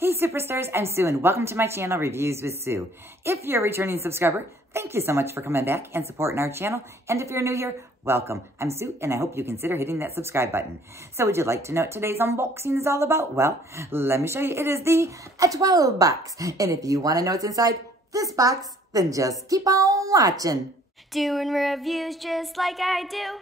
Hey superstars, I'm Sue and welcome to my channel Reviews with Sue. If you're a returning subscriber, thank you so much for coming back and supporting our channel. And if you're new here, welcome. I'm Sue and I hope you consider hitting that subscribe button. So would you like to know what today's unboxing is all about? Well, let me show you. It is the Etoile box. And if you want to know what's inside this box, then just keep on watching. Doing reviews just like I do.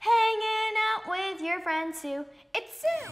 Hanging out with your friends Sue.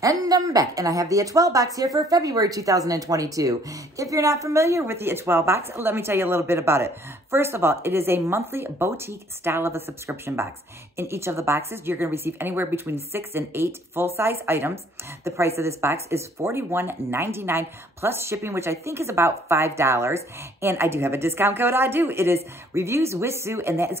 And I'm back, and I have the Etoile box here for February 2022. If you're not familiar with the Etoile box, let me tell you a little bit about it. First of all, it is a monthly boutique style of a subscription box. In each of the boxes, you're going to receive anywhere between six and eight full-size items. The price of this box is $41.99 plus shipping, which I think is about $5. And I do have a discount code. I do. It is Reviews with Sue, and that is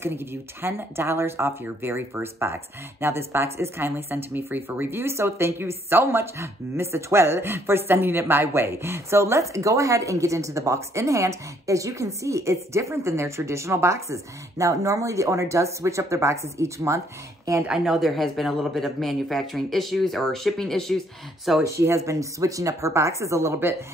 going to give you $10 off your very first box. Now, this box is kindly sent to me free for review, so thank you so much, Miss Twelve, for sending it my way. So let's go ahead and get into the box in hand. As you can see, it's different than their traditional boxes. Now, normally the owner does switch up their boxes each month, and I know there has been a little bit of manufacturing issues or shipping issues, so she has been switching up her boxes a little bit.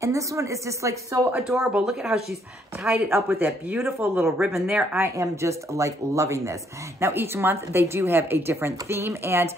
And this one is just like so adorable. Look at how she's tied it up with that beautiful little ribbon there. I am just like loving this. Now, each month they do have a different theme, and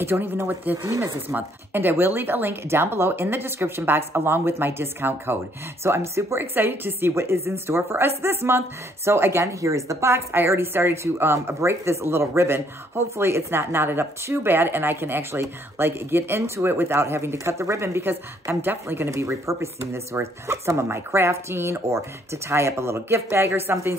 I don't even know what the theme is this month. And I will leave a link down below in the description box along with my discount code. So I'm super excited to see what is in store for us this month. So again, here is the box. I already started to um, break this little ribbon. Hopefully it's not knotted up too bad and I can actually like get into it without having to cut the ribbon because I'm definitely going to be repurposing this for some of my crafting or to tie up a little gift bag or something.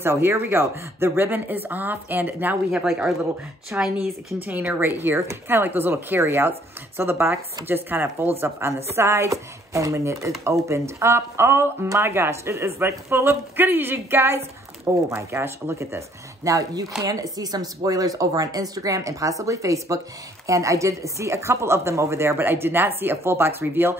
So here we go. The ribbon is off and now we have like our little Chinese container right here, kind of like those little carryouts. So the box just kind of folds up on the sides and when it is opened up, oh my gosh, it is like full of goodies, you guys. Oh my gosh, look at this. Now, you can see some spoilers over on Instagram and possibly Facebook, and I did see a couple of them over there, but I did not see a full box reveal.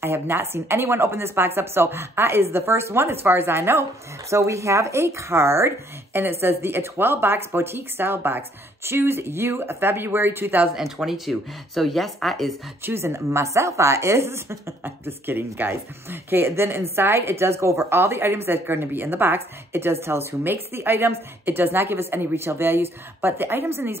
I have not seen anyone open this box up, so I is the first one as far as I know. So we have a card, and it says the Etoile box boutique style box. Choose you February 2022. So yes, I is choosing myself. I is. I'm just kidding, guys. Okay, then inside it does go over all the items that's going to be in the box. It does tell us who makes the items. It does not give us any retail values, but the items in these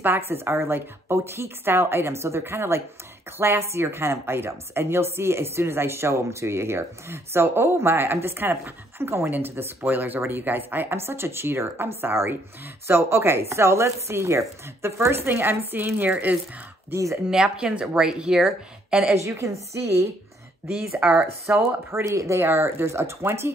boxes are like boutique style items. So they're kind of like classier kind of items. And you'll see as soon as I show them to you here. So, oh my, I'm just kind of, I'm going into the spoilers already, you guys. I, I'm such a cheater. I'm sorry. So, okay, so let's see here. The first thing I'm seeing here is these napkins right here. And as you can see, these are so pretty. They are, there's a 20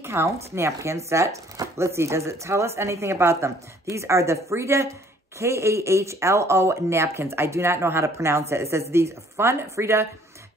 count napkin set. Let's see, does it tell us anything about them? These are the Frida K-A-H-L-O napkins. I do not know how to pronounce it. It says these fun Frida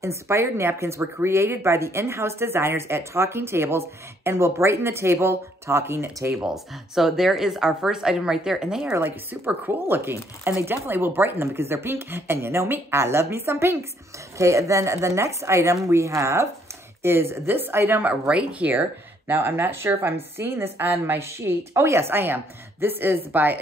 inspired napkins were created by the in-house designers at Talking Tables and will brighten the table talking tables. So there is our first item right there. And they are like super cool looking. And they definitely will brighten them because they're pink. And you know me, I love me some pinks. Okay, then the next item we have is this item right here. Now, I'm not sure if I'm seeing this on my sheet. Oh, yes, I am. This is by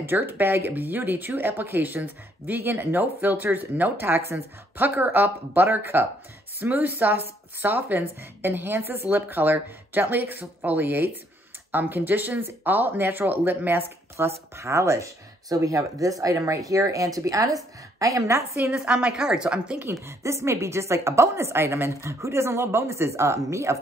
Dirtbag Beauty. Two applications, vegan, no filters, no toxins, pucker up buttercup. Smooth sauce softens, enhances lip color, gently exfoliates, um, conditions, all natural lip mask plus polish. So we have this item right here. And to be honest, I am not seeing this on my card. So I'm thinking this may be just like a bonus item. And who doesn't love bonuses? Uh, me, of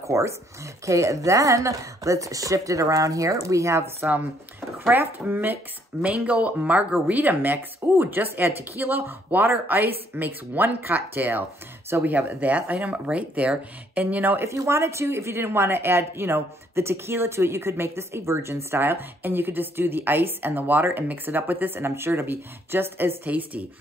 course. Okay, then let's shift it around here. We have some Craft Mix Mango Margarita Mix. Ooh, just add tequila, water, ice, makes one cocktail. So we have that item right there. And, you know, if you wanted to, if you didn't want to add, you know, the tequila to it, you could make this a virgin style. And you could just do the ice and the water and mix it up with this. And I'm sure it'll be just as tasty.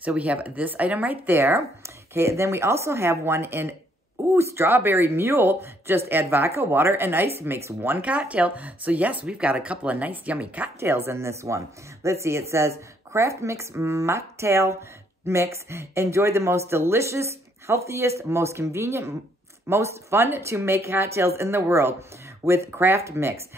So we have this item right there. Okay, and then we also have one in Ooh, strawberry mule. Just add vodka, water, and ice. Makes one cocktail. So yes, we've got a couple of nice yummy cocktails in this one. Let's see. It says craft mix mocktail mix. Enjoy the most delicious, healthiest, most convenient, most fun to make cocktails in the world with craft mix.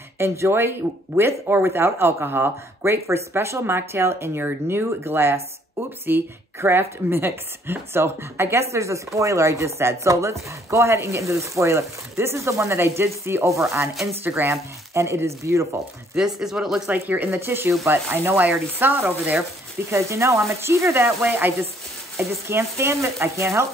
Enjoy with or without alcohol. Great for special mocktail in your new glass oopsie, craft mix. So I guess there's a spoiler I just said. So let's go ahead and get into the spoiler. This is the one that I did see over on Instagram and it is beautiful. This is what it looks like here in the tissue, but I know I already saw it over there because you know, I'm a cheater that way. I just, I just can't stand it. I can't help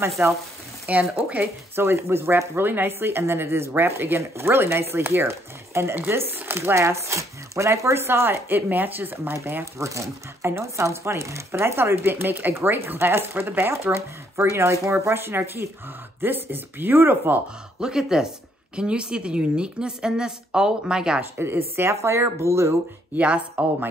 myself. And okay, so it was wrapped really nicely and then it is wrapped again really nicely here. And this glass, when I first saw it, it matches my bathroom. I know it sounds funny, but I thought it would make a great glass for the bathroom for, you know, like when we're brushing our teeth. This is beautiful. Look at this. Can you see the uniqueness in this? Oh my gosh, it is sapphire blue. Yes, oh my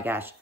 gosh.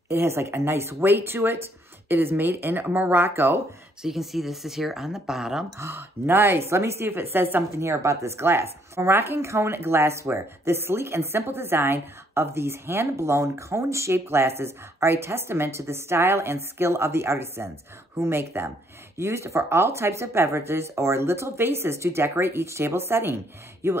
It has like a nice weight to it. It is made in Morocco. So you can see this is here on the bottom. nice. Let me see if it says something here about this glass. Moroccan cone glassware. The sleek and simple design of these hand-blown cone-shaped glasses are a testament to the style and skill of the artisans who make them. Used for all types of beverages or little vases to decorate each table setting. You will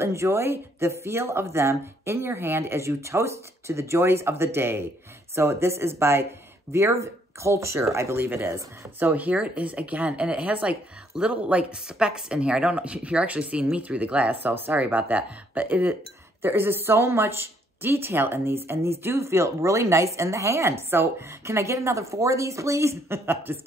enjoy the feel of them in your hand as you toast to the joys of the day. So this is by Verve culture, I believe it is. So here it is again, and it has like little like specks in here. I don't know, you're actually seeing me through the glass, so sorry about that. But it, there is so much detail in these, and these do feel really nice in the hand. So can I get another four of these, please? I'm just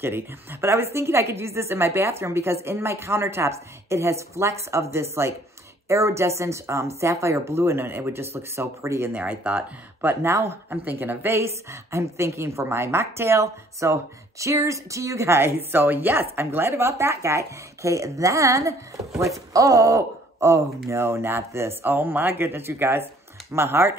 kidding. But I was thinking I could use this in my bathroom because in my countertops, it has flecks of this like iridescent um, sapphire blue in it. It would just look so pretty in there, I thought. But now I'm thinking a vase. I'm thinking for my mocktail. So cheers to you guys. So yes, I'm glad about that guy. Okay, then what's, oh, oh no, not this. Oh my goodness, you guys. My heart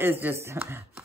is just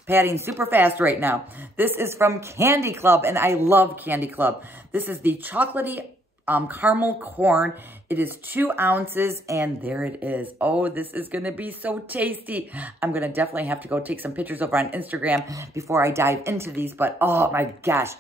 patting super fast right now. This is from Candy Club, and I love Candy Club. This is the chocolatey um, caramel corn it is two ounces and there it is. Oh, this is to be so tasty. I'm to definitely have to go take some pictures over on Instagram before I dive into these. But oh my gosh,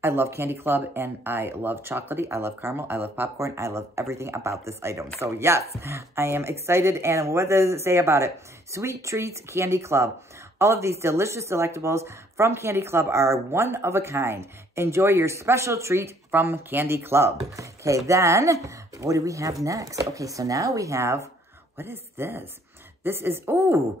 I love Candy Club and I love chocolatey. I love caramel. I love popcorn. I love everything about this item. So yes, I am excited. And what does it say about it? Sweet Treats Candy Club. All of these delicious delectables from Candy Club are one of a kind. Enjoy your special treat from Candy Club. Okay, then what do we have next? Okay, so now we have, what is this? This is, oh,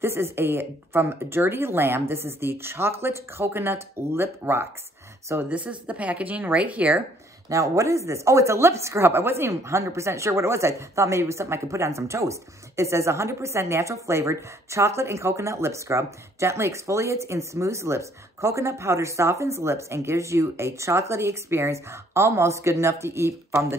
this is a, from Dirty Lamb. This is the Chocolate Coconut Lip Rocks. So this is the packaging right here. Now, what is this? Oh, it's a lip scrub. I wasn't even 100% sure what it was. I thought maybe it was something I could put on some toast. It says 100% natural flavored chocolate and coconut lip scrub. Gently exfoliates and smooths lips. Coconut powder softens lips and gives you a chocolatey experience almost good enough to eat from the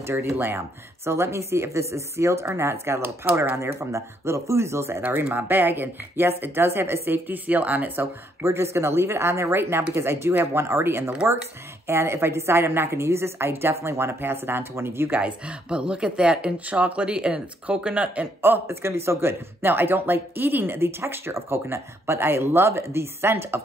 Dirty Lamb. So let me see if this is sealed or not. It's got a little powder on there from the little foozles that are in my bag. And yes, it does have a safety seal on it. So we're just going to leave it on there right now because I do have one already in the works. And if I decide I'm not going to use this, I definitely want to pass it on to one of you guys. But look at that in chocolatey and it's coconut and oh, it's going to be so good. Now, I don't like eating the texture of coconut, but I love the scent of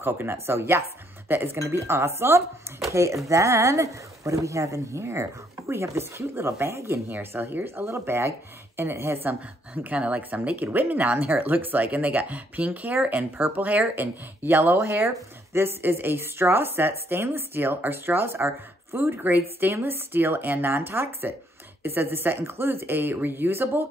coconut. So yes, that is going to be awesome. Okay, then what do we have in here? We have this cute little bag in here. So here's a little bag and it has some kind of like some naked women on there, it looks like. And they got pink hair and purple hair and yellow hair. This is a straw set, stainless steel. Our straws are food grade stainless steel and non-toxic. It says the set includes a reusable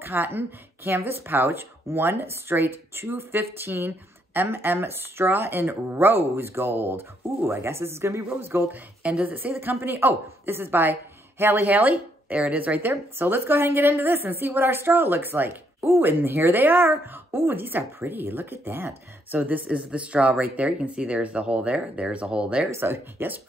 cotton canvas pouch, one straight 215 mm straw in rose gold. Ooh, I guess this is going to be rose gold. And does it say the company? Oh, this is by Haley Haley. There it is right there. So let's go ahead and get into this and see what our straw looks like. Ooh, and here they are. Ooh, these are pretty. Look at that. So this is the straw right there. You can see there's the hole there. There's a hole there. So yes,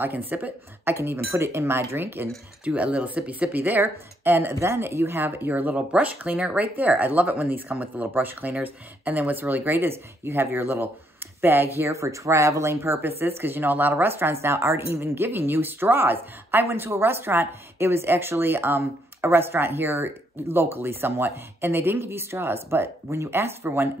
I can sip it. I can even put it in my drink and do a little sippy sippy there. And then you have your little brush cleaner right there. I love it when these come with the little brush cleaners. And then what's really great is you have your little bag here for traveling purposes because, you know, a lot of restaurants now aren't even giving you straws. I went to a restaurant. It was actually... um a restaurant here locally somewhat, and they didn't give you straws, but when you asked for one,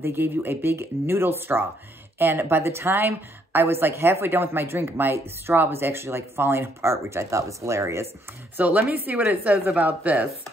they gave you a big noodle straw. And by the time I was like halfway done with my drink, my straw was actually like falling apart, which I thought was hilarious. So let me see what it says about this.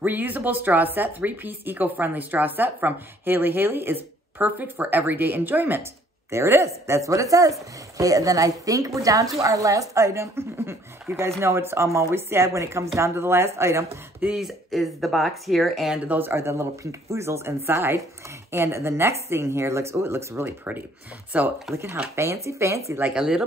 Reusable straw set, three-piece eco-friendly straw set from Haley Haley is perfect for everyday enjoyment. There it is. That's what it says. Okay, and then I think we're down to our last item. You guys know it's I'm always sad when it comes down to the last item. These is the box here, and those are the little pink foozles inside. And the next thing here looks, oh, it looks really pretty. So look at how fancy, fancy, like a little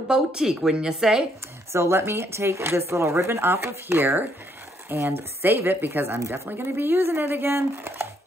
boutique, wouldn't you say? So let me take this little ribbon off of here and save it because I'm definitely going to be using it again.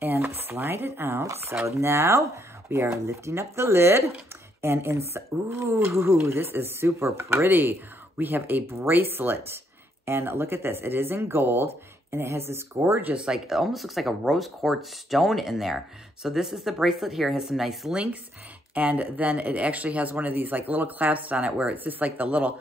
And slide it out. So now we are lifting up the lid. And inside, ooh, this is super pretty. We have a bracelet. And look at this. It is in gold. And it has this gorgeous, like, it almost looks like a rose quartz stone in there. So this is the bracelet here. It has some nice links. And then it actually has one of these, like, little clasps on it where it's just like the little,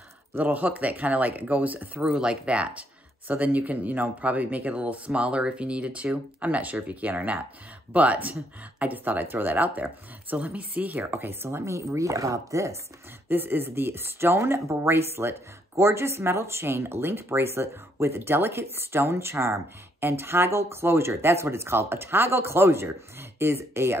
little hook that kind of, like, goes through like that. So then you can, you know, probably make it a little smaller if you needed to. I'm not sure if you can or not, but I just thought I'd throw that out there. So let me see here. Okay, so let me read about this. This is the stone bracelet, gorgeous metal chain linked bracelet with delicate stone charm and toggle closure. That's what it's called. A toggle closure is a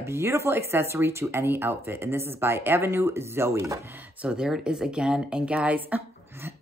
beautiful accessory to any outfit. And this is by Avenue Zoe. So there it is again. And guys,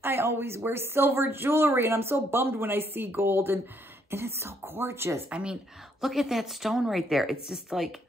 I always wear silver jewelry and I'm so bummed when I see gold and, and it's so gorgeous. I mean, look at that stone right there. It's just like,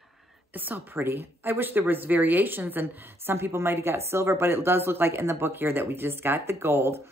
it's so pretty. I wish there was variations and some people might have got silver, but it does look like in the book here that we just got the gold.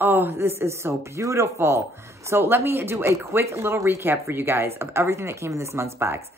Oh, this is so beautiful. So let me do a quick little recap for you guys of everything that came in this month's box.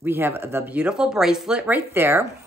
We have the beautiful bracelet right there.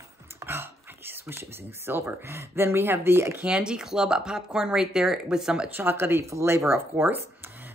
Just wish it was in silver. Then we have the Candy Club popcorn right there with some chocolatey flavor, of course.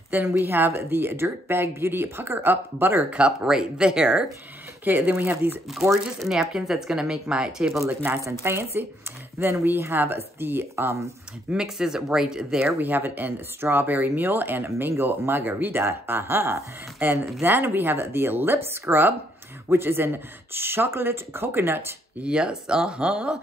Then we have the Dirtbag Beauty Pucker Up Buttercup right there. Okay, then we have these gorgeous napkins that's going to make my table look nice and fancy. Then we have the um, mixes right there. We have it in Strawberry Mule and Mango Margarita. Uh-huh. And then we have the lip scrub which is in chocolate coconut. Yes, uh-huh.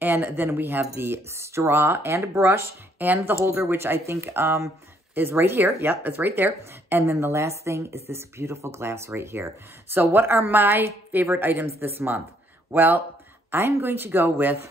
And then we have the straw and brush and the holder, which I think um, is right here. Yep, it's right there. And then the last thing is this beautiful glass right here. So what are my favorite items this month? Well, I'm going to go with,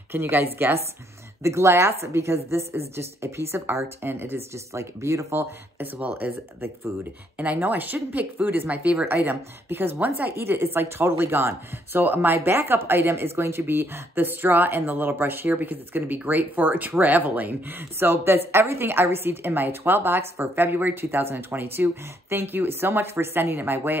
can you guys guess? The glass because this is just a piece of art and it is just like beautiful as well as the food. And I know I shouldn't pick food as my favorite item because once I eat it, it's like totally gone. So my backup item is going to be the straw and the little brush here because it's going to be great for traveling. So that's everything I received in my Etoile box for February 2022. Thank you so much for sending it my way.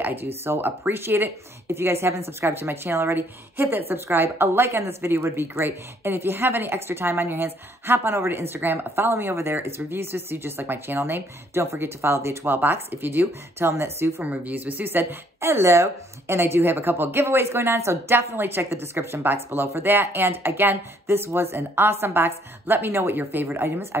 I do so appreciate it. If you guys haven't subscribed to my channel already, hit that subscribe. A like on this video would be great. And if you have any extra time on your hands, hop on over to Instagram. Follow me over there. It's Reviews with Sue, just like my channel name. Don't forget to follow the Etoile box. If you do, tell them that Sue from Reviews with Sue said hello. And I do have a couple of giveaways going on, so definitely check the description box below for that. And again, this was an awesome box. Let me know what your favorite item is I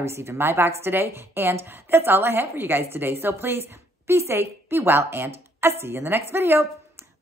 received in my box today. And that's all I have for you guys today. So please be safe, be well, and I'll see you in the next video.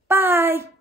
Bye.